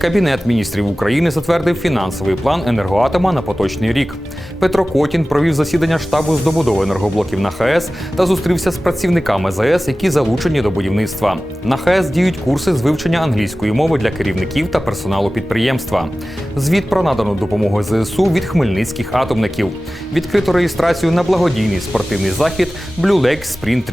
Кабінет міністрів України затвердив фінансовий план енергоатома на поточний рік. Петро Котін провів засідання штабу з добудови енергоблоків на ХАЕС та зустрівся з працівниками ЗАЕС, які залучені до будівництва. На ХАЕС діють курси з вивчення англійської мови для керівників та персоналу підприємства. Звіт про надану допомогу ЗСУ від хмельницьких атомників. Відкрито реєстрацію на благодійний спортивний захід Blue Lake Sprint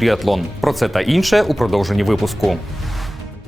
Triathlon. Про це та інше у продовженні випуску.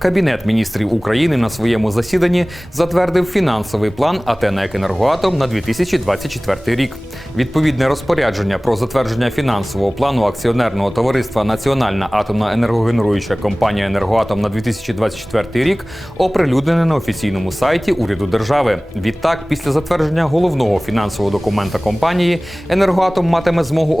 Кабінет міністрів України на своєму засіданні затвердив фінансовий план АТ «НЕК Енергоатом на 2024 рік. Відповідне розпорядження про затвердження фінансового плану акціонерного товариства Національна атомна енергогенеруюча компанія Енергоатом на 2024 рік оприлюднене на офіційному сайті уряду держави. Відтак, після затвердження головного фінансового документа компанії, енергоатом матиме змогу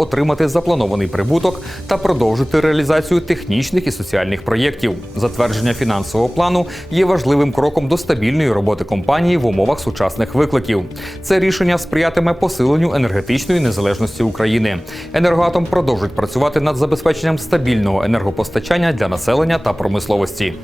отримати запланований прибуток та продовжити реалізацію технічних і соціальних проєктів. Затвердження фінансового плану є важливим кроком до стабільної роботи компанії в умовах сучасних викликів. Це рішення сприятиме посиленню енергетичної незалежності України. Енергоатом продовжить працювати над забезпеченням стабільного енергопостачання для населення та промисловості.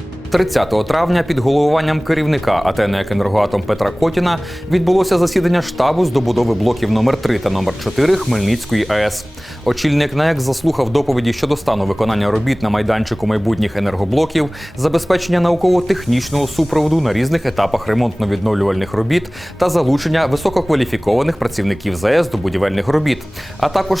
30 травня під головуванням керівника АТ «НЕК Енергоатом Петра Котіна відбулося засідання штабу з добудови блоків номер 3 та номер 4 Хмельницької АЕС. Очільник НЕК заслухав доповіді щодо стану виконання робіт на майданчику майбутніх енергоблоків, забезпечення науково-технічного супроводу на різних етапах ремонтно-відновлювальних робіт та залучення висококваліфікованих працівників ЗАЕС до будівельних робіт, а також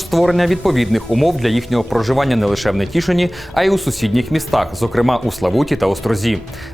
створення відповідних умов для їхнього проживання не лише в Нетішині, а й у сусідніх містах, зокрема у Славуті та Острозі.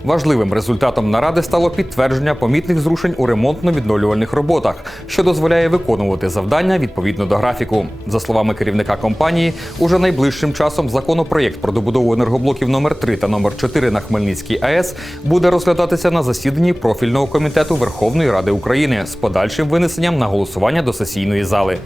Важливим результатом наради стало підтвердження помітних зрушень у ремонтно-відновлювальних роботах, що дозволяє виконувати завдання відповідно до графіку. За словами керівника компанії, уже найближчим часом законопроєкт про добудову енергоблоків номер 3 та номер 4 на Хмельницькій АЕС буде розглядатися на засіданні профільного комітету Верховної Ради України з подальшим винесенням на голосування до сесійної зали.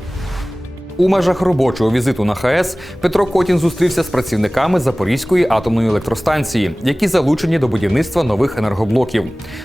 У межах робочого візиту на ХАЕС Петро Котін зустрівся з працівниками Запорізької атомної електростанції, які залучені до будівництва нових енергоблоків.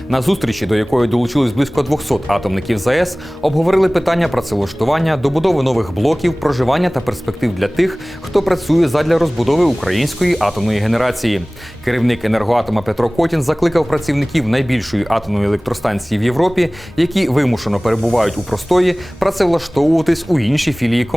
На зустрічі, до якої долучилось близько 200 атомників ЗАЕС, обговорили питання працевлаштування, добудови нових блоків, проживання та перспектив для тих, хто працює задля розбудови української атомної генерації. Керівник енергоатома Петро Котін закликав працівників найбільшої атомної електростанції в Європі, які вимушено перебувають у простої, працевлаштовуватись у інші філії компанії,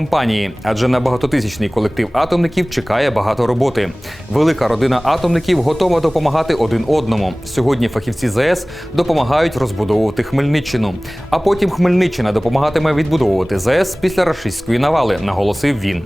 адже на багатотисячний колектив атомників чекає багато роботи. Велика родина атомників готова допомагати один одному. Сьогодні фахівці ЗС допомагають розбудовувати Хмельниччину. А потім Хмельниччина допомагатиме відбудовувати ЗС після рашистської навали, наголосив він.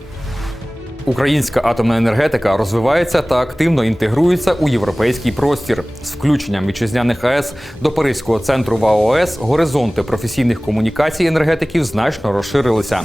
Українська атомна енергетика розвивається та активно інтегрується у європейський простір з включенням вітчизняних АЕС до Паризького центру ВАОС горизонти професійних комунікацій енергетиків значно розширилися.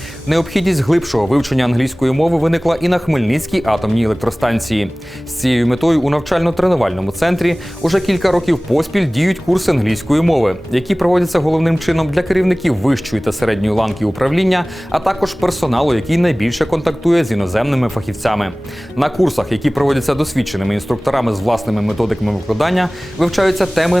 Необхідність глибшого вивчення англійської мови виникла і на Хмельницькій атомній електростанції. З цією метою у навчально-тренувальному центрі уже кілька років поспіль діють курси англійської мови, які проводяться головним чином для керівників вищої та середньої ланки управління, а також персоналу, який найбільше контактує з іноземними фахівцями. На курсах, які проводяться досвідченими інструкторами з власними методиками викладання, вивчаються теми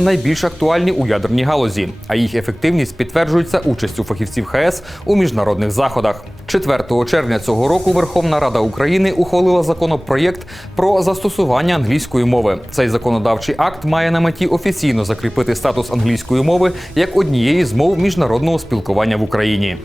найбільш актуальні у ядерній галузі, а їх ефективність підтверджується участю фахівців ХС у міжнародних заходах. 4 червня цього року Верховна Рада України ухвалила законопроєкт про застосування англійської мови. Цей законодавчий акт має на меті офіційно закріпити статус англійської мови як однієї з мов міжнародного спілкування в Україні.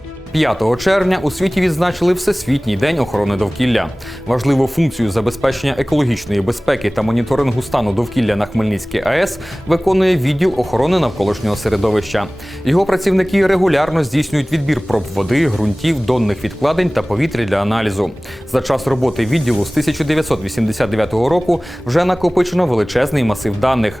5 червня у світі відзначили Всесвітній день охорони довкілля. Важливу функцію забезпечення екологічної безпеки та моніторингу стану довкілля на Хмельницькій АЕС виконує відділ охорони навколишнього середовища. Його працівники регулярно здійснюють відбір проб води, ґрунтів, донних відкладень та повітря для аналізу. За час роботи відділу з 1989 року вже накопичено величезний масив даних,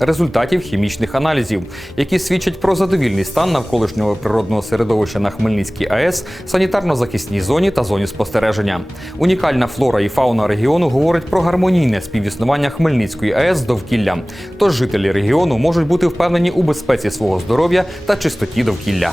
результатів хімічних аналізів, які свідчать про задовільний стан навколишнього природного середовища на Хмельницькій АЕС. АЕС, санітарно-захисній зоні та зоні спостереження. Унікальна флора і фауна регіону говорить про гармонійне співіснування Хмельницької АЕС з довкіллям. Тож жителі регіону можуть бути впевнені у безпеці свого здоров'я та чистоті довкілля.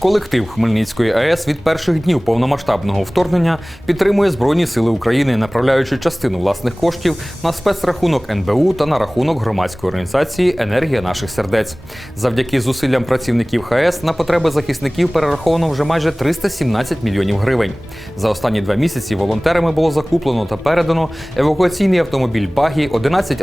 Колектив Хмельницької АЕС від перших днів повномасштабного вторгнення підтримує Збройні Сили України, направляючи частину власних коштів на спецрахунок НБУ та на рахунок громадської організації Енергія наших сердець. Завдяки зусиллям працівників ХАЕС на потреби захисників перераховано вже майже 317 мільйонів гривень. За останні два місяці волонтерами було закуплено та передано евакуаційний автомобіль Багі, 11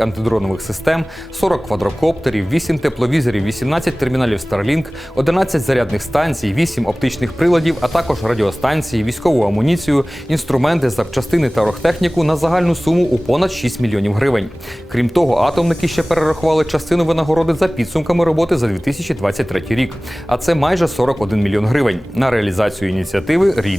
антидронових систем, 40 квадрокоптерів, 8 тепловізорів, 18 терміналів Starlink, 11 зарядних станцій, 8 оптичних приладів, а також радіостанції, військову амуніцію, інструменти, запчастини та оргтехніку на загальну суму у понад 6 мільйонів гривень. Крім того, атомники ще перерахували частину винагороди за підсумками роботи за 2023 рік, а це майже 41 мільйон гривень на реалізацію ініціативи Рій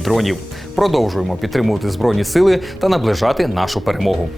дронів. Продовжуємо підтримувати збройні сили та наближати нашу перемогу.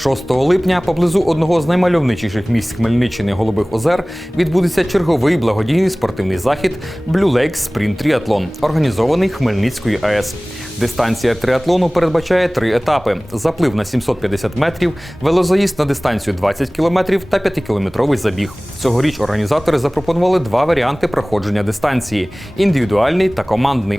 6 липня поблизу одного з наймальовничіших місць Хмельниччини Голубих Озер відбудеться черговий благодійний спортивний захід Blue Lake Sprint Triathlon, організований Хмельницькою АЕС. Дистанція триатлону передбачає три етапи: заплив на 750 метрів, велозаїзд на дистанцію 20 кілометрів та 5-кілометровий забіг. Цьогоріч організатори запропонували два варіанти проходження дистанції: індивідуальний та командний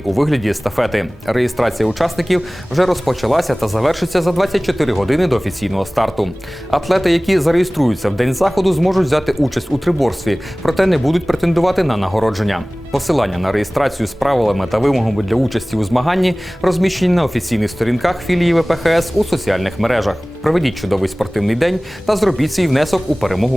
у вигляді естафети. Реєстрація учасників вже розпочалася та завершиться за 24 години до офіційного старту. Атлети, які зареєструються в день заходу, зможуть взяти участь у триборстві, проте не будуть претендувати на нагородження. Посилання на реєстрацію з правилами та вимогами для участі у змаганні розміщені на офіційних сторінках філії ВПХС у соціальних мережах. Проведіть чудовий спортивний день та зробіть свій внесок у перемогу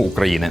України.